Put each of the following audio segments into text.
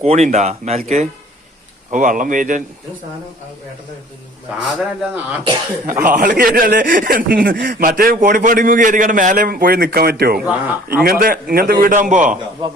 കോണിണ്ടാ മേൽക്ക്? ഓ വെള്ളം വേര് ആൾ കയറിയാൽ മറ്റേ കോണിപ്പാടി കയറിക്കാണ്ട് മേലെ പോയി നിക്കാൻ പറ്റുമോ? ഇങ്ങനത്തെ ഇങ്ങനത്തെ വീടാകുമ്പോ അപ്പൊ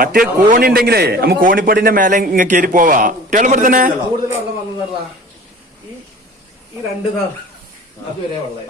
മറ്റേ കോണി ഉണ്ടെങ്കിലേ നമ്മ കോണിപ്പാടിന്റെ മേലെ ഇങ്ങ കയറി പോവാ. കുട്ടികളെ ഇവിടെ തന്നെ?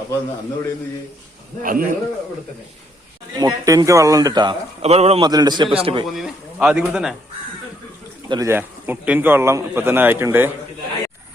അപ്പൊ അന്ന് ഇവിടെ ഇവിടെ മുട്ടിൻക്ക് വെള്ളം ഉണ്ട് കേട്ടാ അപ്പൊ ഇവിടെ മതിലുണ്ട്. സ്റ്റെപ്പ് സ്റ്റെപ്പ് ആദ്യം കൂടെ തന്നെ. ഇതല്ലേ മുട്ടിൻക്ക് വെള്ളം ഇപ്പൊ തന്നെ ആയിട്ടുണ്ട്.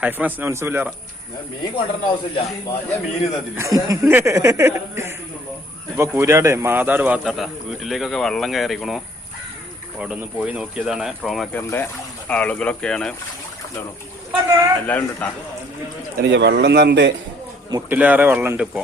ഹൈ ഫ്രണ്ട്സ് ഞാൻ തന്നില്ല ഇപ്പൊ കൂരാട് മാതാട് ഭാഗത്താട്ടാ. വീട്ടിലേക്കൊക്കെ വെള്ളം കയറിക്കണു. അവിടെ ഒന്ന് പോയി നോക്കിയതാണ് ട്രോമാക്കറിന്റെ ആളുകളൊക്കെയാണ്. എല്ലാരും എല്ലാവരും ഉണ്ട് കേട്ടാ എനിക്ക് വെള്ളം എന്ന് പറഞ്ഞിട്ട് മുട്ടിലേറെ വെള്ളം ഉണ്ട് ഇപ്പൊ.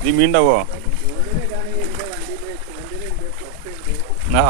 ഇത് മീണ്ടാവോ? ആ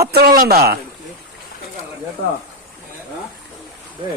അത്ര വെള്ളണ്ടാ ഇത്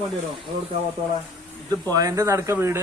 പോയന്റെ നടക്ക വീട് ആ ചാടൂ അവിടുന്ന് തന്നെ പോയന്റെ നടക്ക വീട്.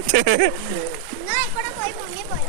നിങ്ങൾ ഇവിടെ പോയി മുങ്ങി പോയി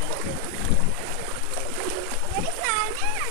ഒരു സാധനം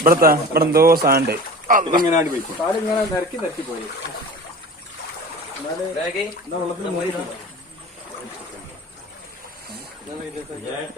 ഇവിടത്തെ ഇവിടെ എന്തോ സാണ്ട് ഇങ്ങനെ നിരക്കി നിരക്കി പോയി.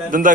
ഇതെന്താ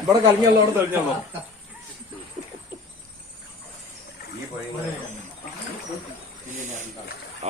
ഇവിടെ കലങ്ങിയല്ലോ അവിടെ തെളിഞ്ഞോ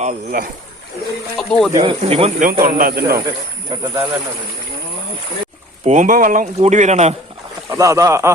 അല്ല. ദിവൻ ദിവൻ തൊണ്ട പോകുമ്പോ വെള്ളം കൂടി വരണ. അതാ അതാ ആ.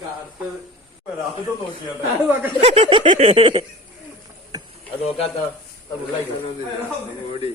കാർത്ത് അത് നോക്കാത്ത ഓടി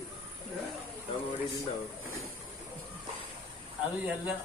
അത് എല്ലാ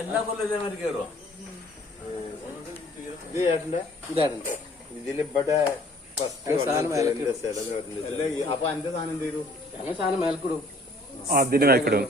എല്ലാ കൊല്ലം ഇതേമാതിരി കയറുമോ ഇത് ചേട്ടന്റെ ഇതാണ് ഇതിലിവിടെ അപ്പൊ എന്റെ സാധനം എന്ത് ചെയ്തു? ഞങ്ങൾ സാധനം മേൽക്കിടും അതിന് മേക്കിടും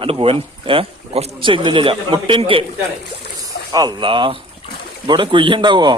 അണ്ട് പോവൻ. ഏ? കൊറച്ച് ഇല്ല മുട്ടിൻക്ക്. അല്ല ഇവിടെ കുയ്യുണ്ടാവോ?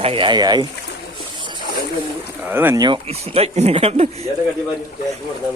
ആയി ആയി ആയി അത് നഞ്ഞു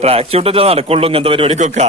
ട്രാക്ക് ഷൂട്ട് നടക്കുള്ളൂ ഇങ്ങനത്തെ പരിപാടിക്കൊക്കെ.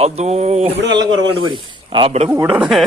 അതോ. ഇവിടെ വെള്ളം കുറവുണ്ട് പോരി. ആ ഇവിടെ കൂടണേ.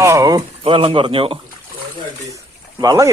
ഓ ഇപ്പൊ വെള്ളം കുറഞ്ഞു. വെള്ളം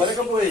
ഓരൊക്കെ പോയി.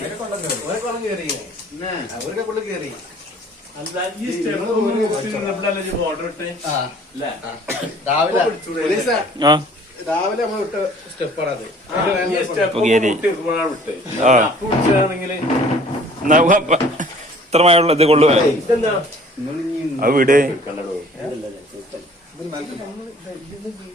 രാവിലെ. നമ്മൾ ഇത്ര മഴയുള്ള ഇത് കൊള്ളു ഇതെന്താ? അത് വീട്.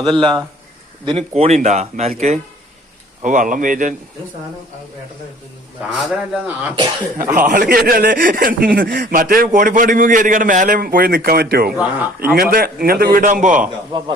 അതല്ല ഇതിന് കോണിണ്ടാ മേൽക്ക്? ഓ വള്ളം സാധനമല്ലാന്ന് ആൾ കയറിയാൽ മറ്റേ കോണിപ്പാടി കയറിക്കാണ്ട് മേലെ പോയി നിക്കാൻ പറ്റുമോ ഇങ്ങനത്തെ ഇങ്ങനത്തെ വീടാകുമ്പോ അപ്പൊ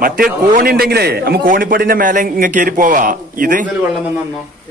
മറ്റേ കോണി ഉണ്ടെങ്കിലേ നമുക്ക് കോണിപ്പാടിന്റെ മേലെ ഇങ്ങ കയറി പോവാ ഇത്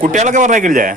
കുട്ടികളൊക്കെ പറഞ്ഞേക്കില്ലേ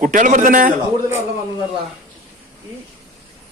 കുട്ടികൾ ഇവിടെ തന്നെ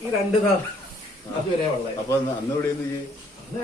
ഈ രണ്ട് നാൾ അതുവരെ വെള്ളം അപ്പൊ അന്ന് ഇവിടെ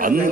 അന്ന്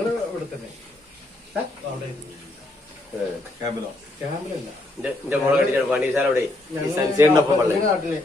എന്റെ മോളെ കണ്ടിട്ടാണ് പനീസാരവിടെ ഈ വെള്ളം. നാട്ടിലെ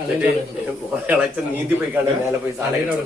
എന്നിട്ട് ഇളച്ച നീന്തി പോയി കണ്ട് മേലെ പോയി സാധനം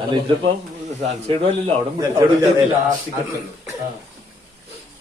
അല്ല ഇതിപ്പം സൺസൈഡ് അല്ലല്ലോ. അവിടെ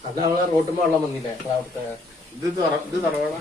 അത് അവളെ റോട്ടുമ്പോ വെള്ളം വന്നില്ലേ? അവിടുത്തെ ഇത് ഇത് തറവാട?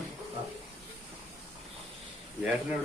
ഇല്ലേ? ഒന്നര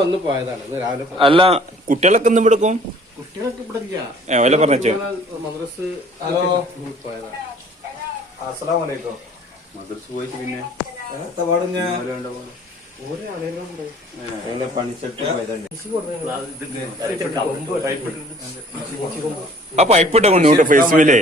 വന്ന് പോയതാണ്. രാവിലെ അല്ല കുട്ടികളൊക്കെ ഒന്നും എടുക്കും കുട്ടികളൊക്കെ ഇവിടെ ഇല്ല. വല്ല പറഞ്ഞു മദ്രസ് പോയതാണ്. മദ്രസ പോയിട്ട് പിന്നെ? ആ പൈപ്പ് ഇട്ടണോ ഇവിടെ ഫേസ്ബുക്കിലേ.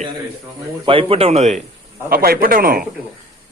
പൈപ്പ് ഇട്ടണതേ ആ പൈപ്പ് ഇട്ടണോ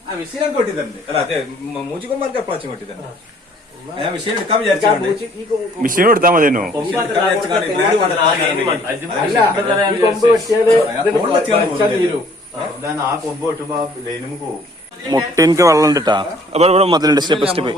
ആ വിഷയം കൊട്ടിത്തന്നെ അല്ല വിഷയം എടുക്കാൻ വിചാരിച്ചാണ്ട് മെഷീൻ എടുത്താ മതിയെന്നോ അല്ല ആ കൊമ്പ് വെട്ടുമ്പോ ലൈനും പോകും മുട്ടിൻക്ക് വെള്ളം ഉണ്ടിട്ടാ അപ്പൊ ഇവിടെ മതിലുണ്ട്. Step step.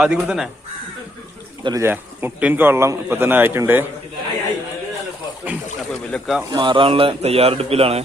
ആദ്യം കൂടെ തന്നെ. ഇതല്ലേ മുട്ടിൻക്ക് വെള്ളം ഇപ്പൊ തന്നെ ആയിട്ടുണ്ട്. അപ്പൊ ഇവരൊക്കെ മാറാനുള്ള തയ്യാറെടുപ്പിലാണ്.